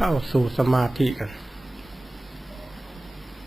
เข้าสู่สมาธิกัน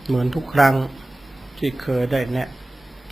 เหมือนทุกครั้งที่เคยได้แนะ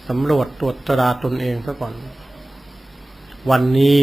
สำรวจตรวจตราตนเองซะก่อน วันนี้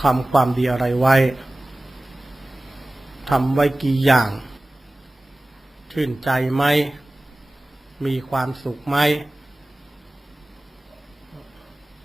ทำความดีอะไรไว้ทำไว้กี่อย่าง ชื่นใจไหม มีความสุขไหม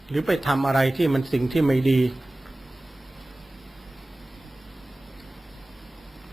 หรือไปทำอะไรที่มันสิ่งที่ไม่ดี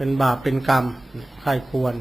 เป็นบาปเป็นกรรมใครควร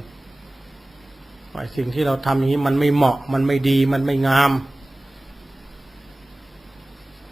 ไอ้สิ่งที่เราทำอย่างนี้มันไม่เหมาะ มันไม่ดี มันไม่งาม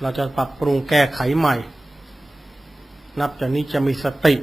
เราจะปรับปรุงแก้ไขใหม่ นับจากนี้จะมีสติ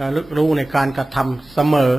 ระลึกรู้ในการกระทำเสมอ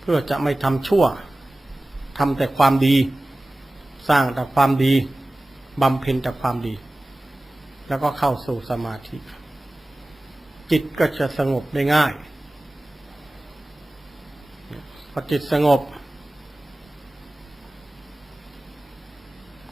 เพื่อจะไม่ทำชั่วทำแต่ความดี สร้างแต่ความดีบำเพ็ญแต่ความดี แล้วก็เข้าสู่สมาธิ จิตก็จะสงบได้ง่าย พอจิตสงบ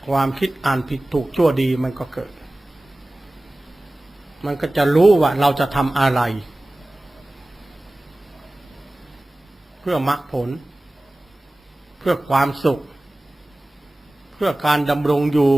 ความคิดอ่านผิดถูกชั่วดีมันก็เกิด มันก็จะรู้ว่าเราจะทำอะไร เพื่อมรรคผล เพื่อความสุข เพื่อการดำรงอยู่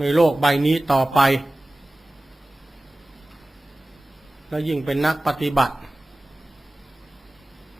ในโลกใบนี้ต่อไป แล้วยิ่งเป็นนักปฏิบัติ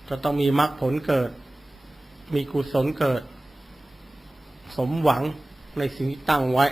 จะต้องมีมรรคผลเกิด มีกุศลเกิด สมหวังในสิ่งที่ตั้งไว้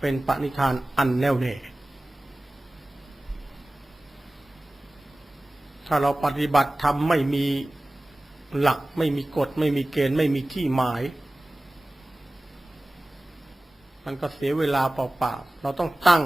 เป็นปณิธานอันแน่วแน่ถ้าเราปฏิบัติทำไม่มีหลักไม่มีกฎ ไม่มีเกณฑ์ไม่มีที่หมาย มันก็เสียเวลาเปล่าๆเราต้องตั้ง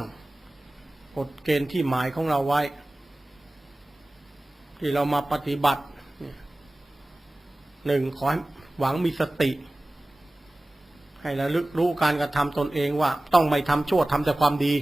กฎเกณฑ์ที่หมายของเราไว้ ที่เรามาปฏิบัติหนึ่งขอให้หวังมีสติ ให้ระลึกรู้การกระทำตนเองว่า ต้องไม่ทำชั่วทำแต่ความดี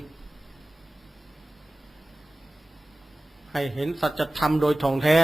ให้เห็นสัจธรรมโดยท่องแท้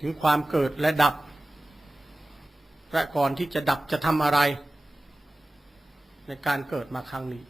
ถึงความเกิดและดับและก่อนที่จะดับจะทำอะไร ในการเกิดมาครั้งนี้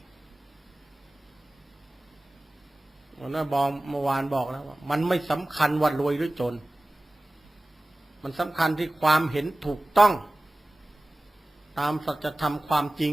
วันนั้นบอกเมื่อวานบอกแล้วว่ามันไม่สำคัญว่ารวยหรือจน มันสำคัญที่ความเห็นถูกต้อง ตามสัจธรรมความจริง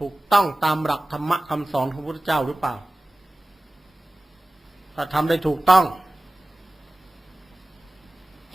ถูกต้องตามหลักธรรมะคำสอนของพระพุทธเจ้าหรือเปล่า ถ้าทำได้ถูกต้อง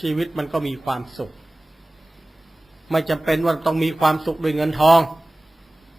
ชีวิตมันก็มีความสุข ไม่จำเป็นว่าต้องมีความสุขด้วยเงินทอง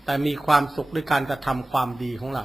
แต่มีความสุขด้วยการกระทำความดีของเรา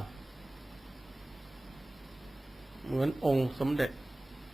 เหมือนองค์สมเด็จ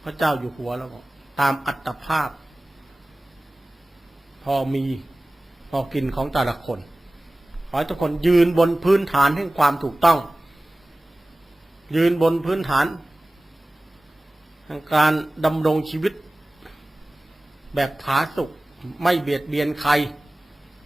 พระเจ้าอยู่หัวแล้วบอกตามอัตภาพ พอมีพอกินของแต่ละคน ขอให้ทุกคนยืนบนพื้นฐานแห่งความถูกต้อง ยืนบนพื้นฐานแห่งการดำรงชีวิต แบบผาสุกไม่เบียดเบียนใคร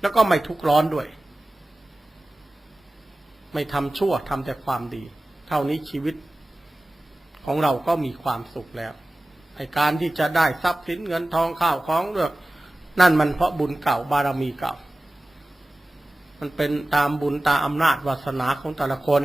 แล้วก็ไม่ทุกข์ร้อนด้วย ไม่ทำชั่วทำแต่ความดี เท่านี้ชีวิต ของเราก็มีความสุขแล้วไอการที่จะได้ทรัพย์สินเงินทองข้าวของเรื่องนั่นมันเพราะบุญเก่าบารมีเก่า มันเป็นตามบุญตามอำนาจวาสนาของแต่ละคน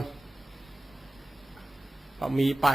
ก็มีไป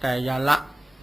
แต่อย่าละ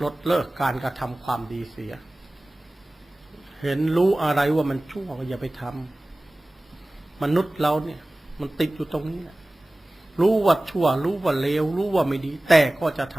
ลดเลิกการกระทำความดีเสีย เห็นรู้อะไรว่ามันชั่วอย่าไปทำมนุษย์เราเนี่ย มันติดอยู่ตรงนี้แหละ รู้ว่าชั่ว รู้ว่าเลว รู้ว่าไม่ดี แต่ก็จะท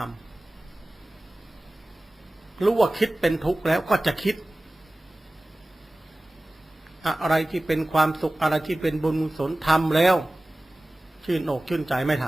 ำรู้ว่าคิดเป็นทุกข์แล้วก็จะคิด อะไรที่เป็นความสุขอะไรที่เป็นบุญกุศลทำแล้ว ชื่นอกชื่นใจไม่ท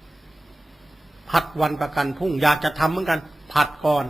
ำผัดวันประกันพรุ่งอยากจะทำเหมือนกัน ผัดก่อน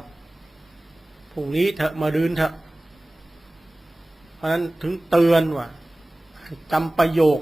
พรุ่งนี้เถอะมาดืนเถอะ เพราะนั้นถึงเตือนว่าจำประโยค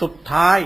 สุดท้าย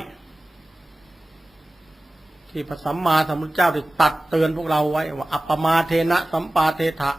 ที่พระสัมมาสัมพุทธเจ้าได้ตัดเตือนพวกเราไว้ว่า อัปปมาเทนะสัมปาเทถะ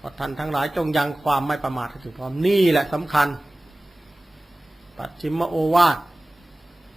ว่าท่านทั้งหลายจงยังความไม่ประมาทให้ถึงพร้อมนี่แหละสำคัญ ปัจฉิมโอวาท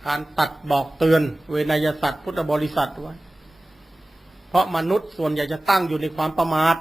การตัดบอกเตือน เวนยสัตว์พุทธบริษัทไว้ เพราะมนุษย์ส่วนใหญ่จะตั้งอยู่ในความประมาท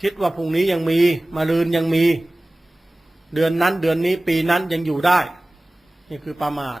คิดว่าพรุ่งนี้ยังมี มาลืนยังมี เดือนนั้นเดือนนี้ปีนั้นยังอยู่ได้ นี่คือประมาท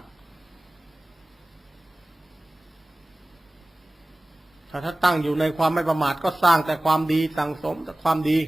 ถ้าถ้าตั้งอยู่ในความไม่ประมาทก็สร้างแต่ความดีสั่งสมแต่ความดี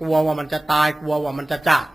กลัวว่ามันจะตายกลัวว่ามันจะจาก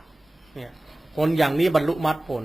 เนี่ยคนอย่างนี้บรรลุมรรคผล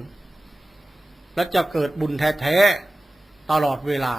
และจะเกิดบุญแท้ๆตลอดเวลา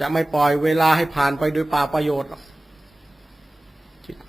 จะไม่ปล่อยเวลาให้ผ่านไปโดยป่าประโยชน์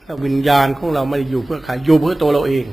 หรอกจิตและวิญญาณของเราไม่ได้อยู่เพื่อใครอยู่เพื่อตัวเราเอง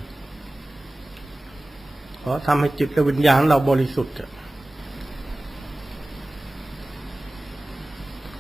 ขอทำให้จิตและวิญญาณเราบริสุทธิ์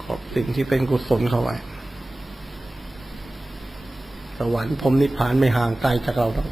ขอบสิ่งที่เป็นกุศลเข้าไว้สวรรค์พรมนิพพานไม่ห่างไกลจากเราหรอก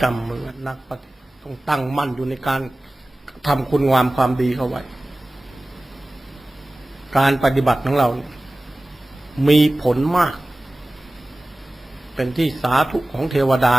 จำมือนักปฏิต้องตั้งมั่นอยู่ในการทำคุณงามความดีเข้าไว้ การปฏิบัติของเรา มีผลมาก เป็นที่สาธุของเทวดา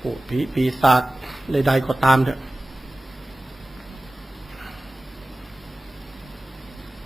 ปูดผีปีศาจใดๆก็ตามเถอะ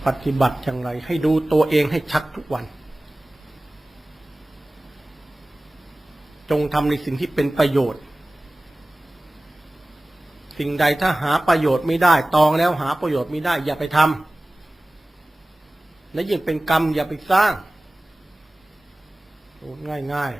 ปฏิบัติอย่างไร ให้ดูตัวเองให้ชัดทุกวัน จงทำในสิ่งที่เป็นประโยชน์ สิ่งใดถ้าหาประโยชน์ไม่ได้ ตองแล้วหาประโยชน์ไม่ได้ อย่าไปทำและยิ่งเป็นกรรมอย่าไปสร้างง่ายง่าย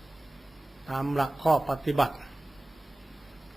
ๆ ตามหลักข้อปฏิบัติ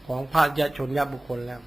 ของพระยะชนยบุคคลแล้ว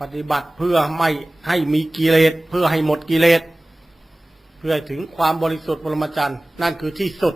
ปฏิบัติเพื่อไม่ให้มีกิเลสเพื่อให้หมดกิเลสเพื่อถึงความบริสุทธิ์ปรมจันทร์นั่นคือที่สุด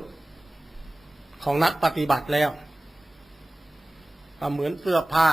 ของนักปฏิบัติแล้ว ก็เหมือนเสื้อผ้า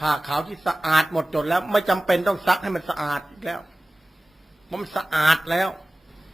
ผ้าขาวที่สะอาดหมดจดแล้ว ไม่จำเป็นต้องซักให้มันสะอาดอีกแล้วเพราะมันสะอาดแล้ว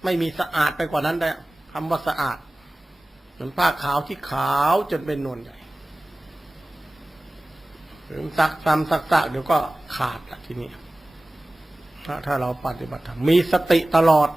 ไม่มีสะอาดไปกว่านั้นได้คำว่าสะอาดเหมือนผ้าขาวที่ขาวจนเป็นนวลใหญ่หรือซักซ้ำซักซักเดี๋ยวก็ขาดละทีนี้ถ้าถ้าเราปฏิบัติธรรมมีสติตลอด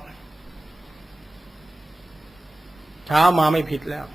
เช้ามาไม่ผิดแล้ว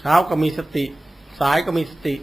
เช้าก็มีสติ สายก็มีสติ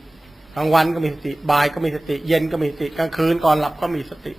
กลางวันก็มีสติ บ่ายก็มีสติ เย็นก็มีสติ กลางคืนก่อนหลับก็มีสติ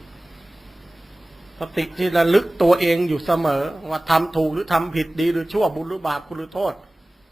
สติที่ระลึกตัวเองอยู่เสมอ ว่าทำถูกหรือทำผิดดีหรือชั่วบุญหรือบาปคุณหรือโทษ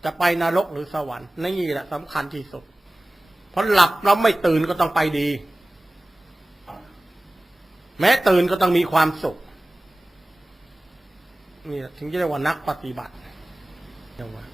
จะไปนรกหรือสวรรค์นี่แหละสำคัญที่สุด เพราะหลับแล้วไม่ตื่นก็ต้องไปดี แม้ตื่นก็ต้องมีความสุขนี่ถึงจะเรียกว่านักปฏิบัติเรียกว่า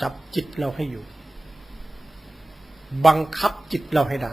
จับจิตเราให้อยู่ บังคับจิตเราให้ได้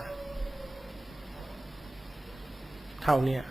เท่าเนี้ย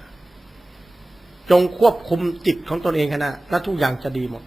จงควบคุมจิตของตนเองขณะแล้วทุกอย่างจะดีหมด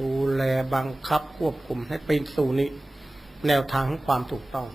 ดูแลบังคับควบคุมให้เป็นสู่นี้ แนวทางของความถูกต้อง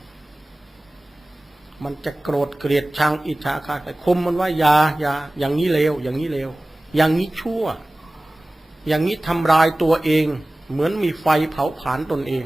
มันจะโกรธเกลียดชังอิจฉาคาแต่คุมมันว่ายา ยา อย่างนี้เลวอย่างนี้เลวอย่างนี้ชั่ว อย่างนี้ทำลายตัวเอง เหมือนมีไฟเผาผลาญตนเอง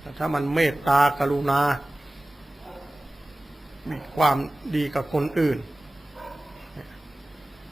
แต่ถ้ามันเมตตากรุณา มีความดีกับคนอื่น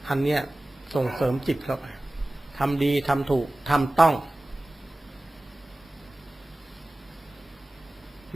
อันเนี้ยส่งเสริมจิตเข้าไปทำดีทำถูกทำต้อง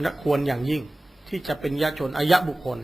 และควรอย่างยิ่งที่จะเป็นยะชนอายะบุคคล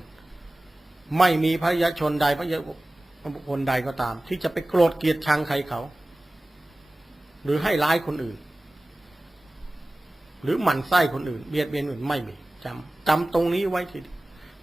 ไม่มีพระยะชนใดพระยะบุ คคลใดก็ตาม ที่จะไปโกรธเกลียดชังใครเขา หรือให้ร้ายคนอื่น หรือหมั่นไส้คนอื่น เบียดเบียนอื่นไม่มีจำจำตรงนี้ไว้ที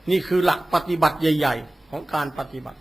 นี่คือหลักปฏิบัติใหญ่ ๆ ของการปฏิบัติ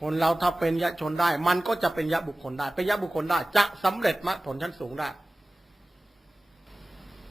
คนเราถ้าเป็นยะชนได้ มันก็จะเป็นยะบุคคลได้ เป็นยะบุคคลได้ จะสำเร็จมรรคผลชั้นสูงได้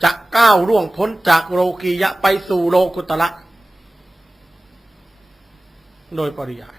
จะก้าวล่วงพ้นจากโลกียะไปสู่โลกุตระ โดยปริยาย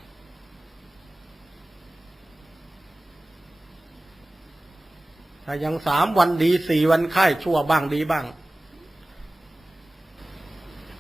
ถ้ายังสามวันดีสี่วันไข้ชั่วบ้างดีบ้าง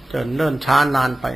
เจนเนิ่นช้านานไป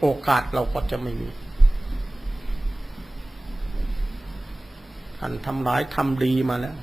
โอกาสเราก็จะไม่มีท่านทำร้ายทำดีมาแล้ว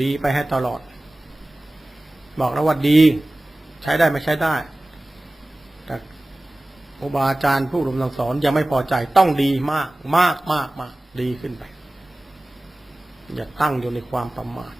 ดีไปให้ตลอด บอกแล้วว่าดี ใช้ได้ไม่ใช้ได้ รูบาอาจารย์ผู้รวมสั่งสอนยังไม่พอใจต้องดีมากมากมากมากดีขึ้นไป อย่าตั้งอยู่ในความประมาท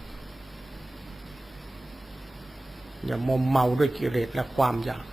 อย่ามอมเมาด้วยกิเลสและความอยาก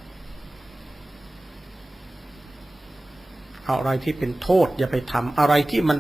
เอาอะไรที่เป็นโทษ อย่าไปทำอะไรที่มัน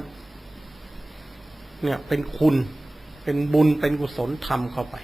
เนี่ยเป็นคุณ เป็นบุญเป็นกุศลทำเข้าไป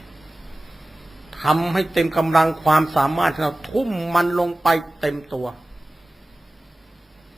ทำให้เต็มกำลังความสามารถเราทุ่มมันลงไปเต็มตัว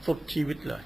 สุดชีวิตเลย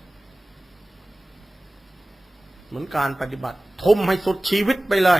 เหมือนการปฏิบัติ ทุ่มให้สุดชีวิตไปเลย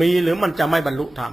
มีหรือมันจะไม่บรรลุธรรม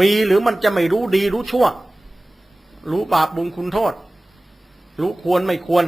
มีหรือมันจะไม่รู้ดีรู้ชั่ว รู้บาปบุญคุณโทษ รู้ควรไม่ควร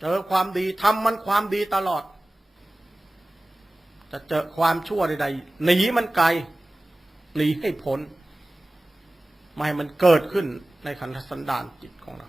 เจอความดีทำมันความดีตลอดจะเจอความชั่วใดๆหนีมันไกลหนีให้พ้น ไม่ให้มันเกิดขึ้นในขันธสันดานจิตของเรา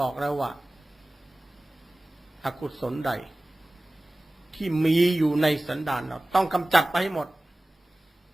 บอกแล้วว่าอากุศลใด ที่มีอยู่ในสันดานเรา ต้องกำจัดไปให้หมด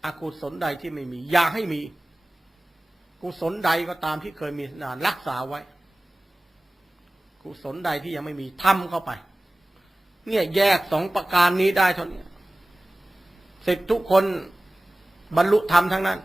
อกุศลใดที่ไม่มี อย่าให้มี กุศลใดก็ตามที่เคยมีสันดานรักษาไว้ กุศลใดที่ยังไม่มีทำเข้าไป เนี่ยแยกสองประการนี้ได้เท่านี้เสร็จทุกคนบรรลุธรรมทั้งนั้น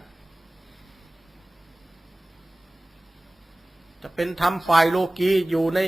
จะเป็นธรรมฝ่ายโลกีอยู่ใน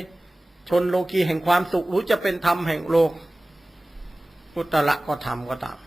ชนโลกีแห่งความสุข หรือจะเป็นธรรมแห่งโลกพุทธละก็ทำก็ตาม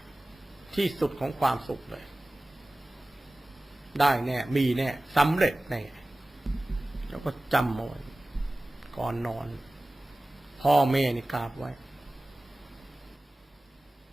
ที่สุดของความสุขเลย ได้แน่ มีแน่สำเร็จแน่แล้วก็จำเอาไว้ก่อนนอน พ่อแม่นี่กราบไว้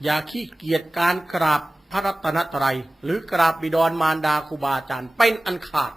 อย่าขี้เกียจการกราบพระรัตนตรัย หรือกราบบิดรมารดาครูบาอาจารย์เป็นอันขาด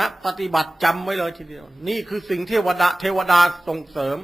นักปฏิบัติจำไว้เลยทีเดียว นี่คือสิ่งเทวดาเทวดาส่งเสริม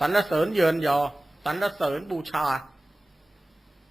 สรรเสริญเยินยอสรรเสริญบูชา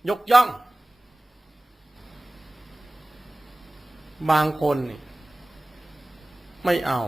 ยกย่อง บางคนนี่ไม่เอา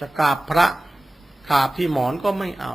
จะกราบพระกราบพี่หมอนก็ไม่เอา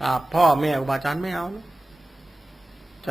กราบพ่อแม่ครูบาอาจารย์ไม่เอานะ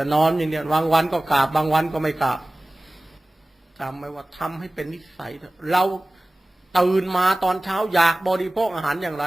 จะนอนอย่างเดียวบางวันก็กราบบางวันก็ไม่กราบจำไว้ว่าทำให้เป็นนิสัยเราตื่นมาตอนเช้าอยากบริโภคอาหารอย่างไร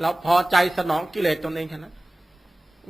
เราพอใจสนองกิเลสตนเองแค่นั้น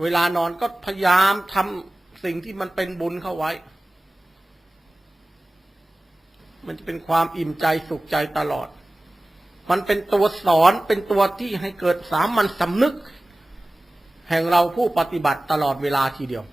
เวลานอนก็พยายามทำสิ่งที่มันเป็นบุญเข้าไว้ มันจะเป็นความอิ่มใจสุขใจตลอด มันเป็นตัวสอนเป็นตัวที่ให้เกิดสามัญสำนึก แห่งเราผู้ปฏิบัติตลอดเวลาทีเดียว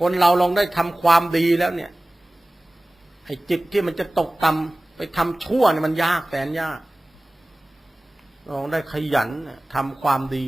คนเราลองได้ทำความดีแล้วเนี่ยไอ้จิตที่มันจะตกต่ำไปทำชั่วเนี่ยมันยากแสนยาก ลองได้ขยันทำความดี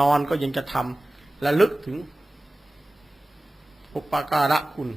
นอนก็ยังจะทำและลึกถึงอุปการะคุณ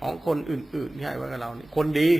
ของคนอื่นๆที่ให้ไว้กับเรานี่คนดี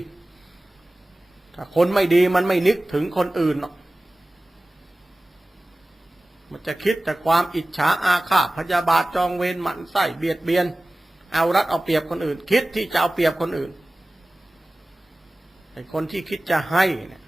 ถ้าคนไม่ดีมันไม่นึกถึงคนอื่นหรอก มันจะคิดแต่ความอิจฉาอาฆาตพยาบาทจองเวรหมันไส้เบียดเบียน เอารัดเอาเปรียบคนอื่น คิดที่จะเอาเปรียบคนอื่นไอ้คนที่คิดจะให้เนี่ย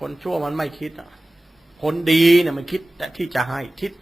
คนชั่วมันไม่คิดอะ คนดีเนี่ยมันคิดแต่ที่จะให้คิด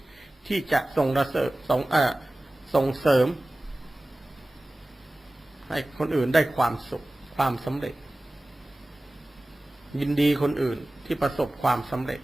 ที่จะส่งระเสริมส่งเอ่อส่งเสริม ให้คนอื่นได้ความสุขความสำเร็จ ยินดีคนอื่นที่ประสบความสำเร็จ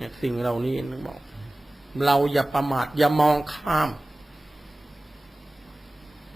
เนี่ยสิ่งเหล่านี้นึกบอก เราอย่าประมาทอย่ามองข้าม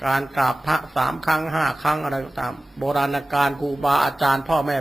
การกราบพระสามครั้งห้าครั้งอะไรก็ตาม โบราณการครูบาอาจารย์ พ่อแม่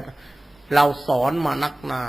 เราสอนมานักหนา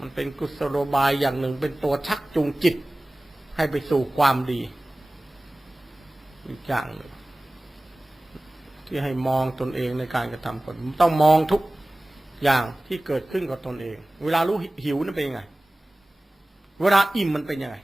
มันเป็นกุศโลบายอย่างหนึ่งเป็นตัวชักจูงจิต ให้ไปสู่ความดีอีกอย่างหนึ่งที่ให้มองตนเองในการกระทำผลต้องมองทุก อย่างที่เกิดขึ้นกับตนเอง เวลารู้หิวนั่นเป็นยังไง เวลาอิ่มมันเป็นยังไง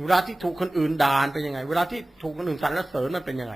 เวลาที่ถูกคนอื่นด่าเป็นยังไง เวลาที่ถูกคนอื่นสรรเสริญมันเป็นยังไง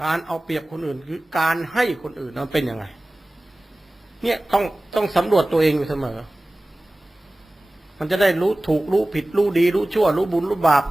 การเอาเปรียบคนอื่นคือการให้คนอื่นมันเป็นยังไง เนี่ยต้องต้องสำรวจตัวเองอยู่เสมอ มันจะได้รู้ถูกรู้ผิดรู้ดี รู้ชั่ว รู้บุญรู้บาป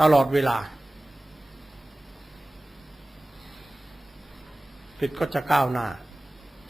ตลอดเวลา สิทธิ์ก็จะก้าวหน้า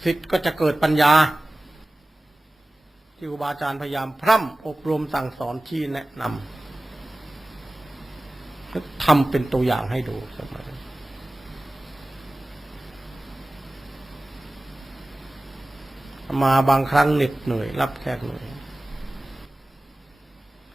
สิทธิ์ก็จะเกิดปัญญา ที่ครูบาอาจารย์พยายามพร่ำอบรมสั่งสอนที่แนะนำทำเป็นตัวอย่างให้ดูเสมอมาบางครั้งเหน็ดเหนื่อย รับแขกเหนื่อย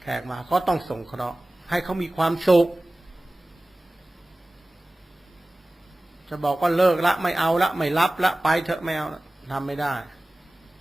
แขกมาก็ต้องส่งเคราะห์ให้เขามีความสุข จะบอกว่าเลิกละไม่เอาละไม่รับละไปเถอะไม่เอาละทำไม่ได้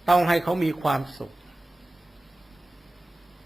ต้องให้เขามีความสุข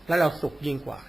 และเราสุขยิ่งกว่า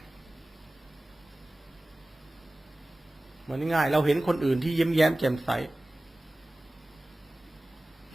เหมือนง่าย เราเห็นคนอื่นที่ยิ้มแย้มแจ่มใส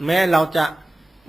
แม้เราจะ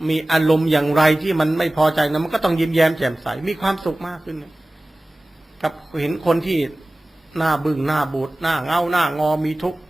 มีอารมณ์อย่างไรที่มันไม่พอใจนะมันก็ต้องยิ้มแย้มแจ่มใส มีความสุขมากขึ้น กับเห็นคนที่หน้าบึง้งหน้าบูดหน้าเงาหน้างอมีทุกข์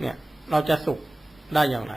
เนี่ย เราจะสุข ได้อย่างไร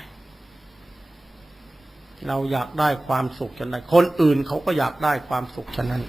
เราอยากได้ความสุขฉะนั้นคนอื่นเขาก็อยากได้ความสุขฉะนั้น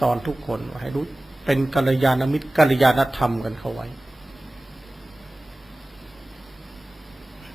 สอนทุกคนให้รู้เป็นกัลยาณมิตรกัลยาณธรรมกันเข้าไว้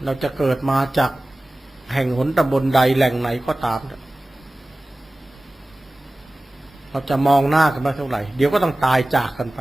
เราจะเกิดมาจากแห่งหนตำบลใดแหล่งไหนก็ตาม เราจะมองหน้ากันมาเท่าไหร่ เดี๋ยวก็ต้องตายจากกันไป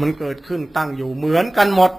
มันเกิดขึ้นตั้งอยู่เหมือนกันหมด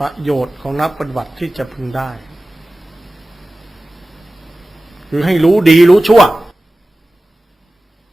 ประโยชน์ของนักปฏิบัติที่จะพึงได้ คือให้รู้ดีรู้ชั่ว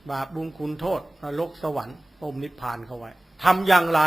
บาปบุญคุณโทษนรกสวรรค์พรมนิพพานเขาไว้ทำอย่างไร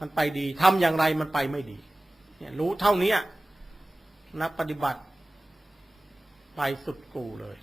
มันไปดีทำอย่างไรมันไปไม่ดี เนี่ย รู้เท่านี้นักปฏิบัติไปสุดกูเลย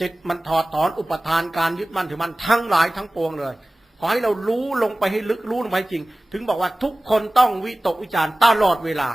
จิตมันถอดถอนอุปทานการยึดมั่นถือมันทั้งหลายทั้งปวงเลย ขอให้เรารู้ลงไปให้ลึกรู้ลงไปจริง ถึงบอกว่าทุกคนต้องวิตกวิจารณ์ตลอดเวลา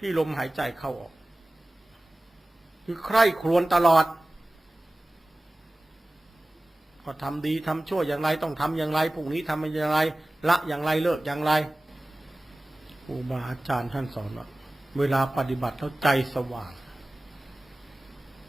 ที่ลมหายใจเข้าออก คือใคร่ครวญตลอด ก็ทำดีทำชั่วอย่างไร ต้องทำอย่างไรพรุ่งนี้ทำอย่างไร ละอย่างไรเลิกอย่างไรครูบาอาจารย์ท่านสอนว่าเวลาปฏิบัติแล้วใจสว่าง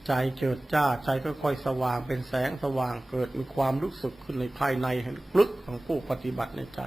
ใจเจิดจ้าใจค่อยๆสว่างเป็นแสงสว่างเกิดมีความรู้สึกขึ้นในภายในแห่งลึกของผู้ปฏิบัติในใจ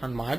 มันหมาย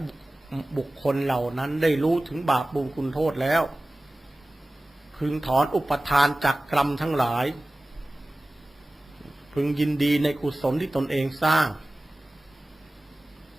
บุคคลเหล่านั้นได้รู้ถึงบาปบุญคุณโทษแล้ว พึงถอนอุปทานจากกรรมทั้งหลาย พึงยินดีในกุศลที่ตนเองสร้าง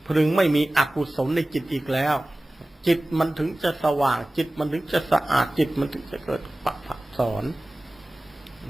พึงไม่มีอกุศลในจิตอีกแล้ว จิตมันถึงจะสว่าง จิตมันถึงจะสะอาดจิตมันถึงจะเกิดปักผักสอน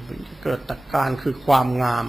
ถึงจะเกิดตะการคือความงาม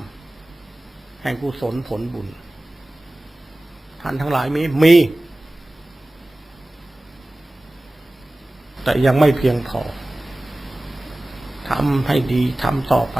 แห่งกุศลผลบุญ ท่านทั้งหลายมีมี แต่ยังไม่เพียงพอทำให้ดีทำต่อไป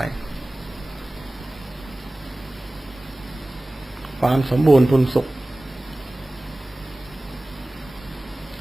ความสมบูรณ์พุนสุข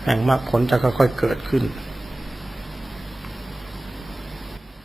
แห่งมรรคผลจะค่อยๆเกิดขึ้น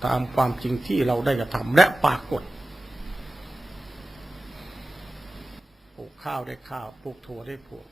ตามความจริงที่เราได้กระทำและปรากฏปลูกข้าวได้ข้าวปลูกถั่วได้ผัว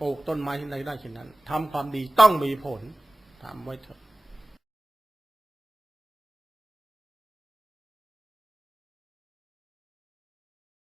ปลูกต้นไม้ที่ไหนได้เช่นนั้นทำความดีต้องมีผลทำไว้เถอะ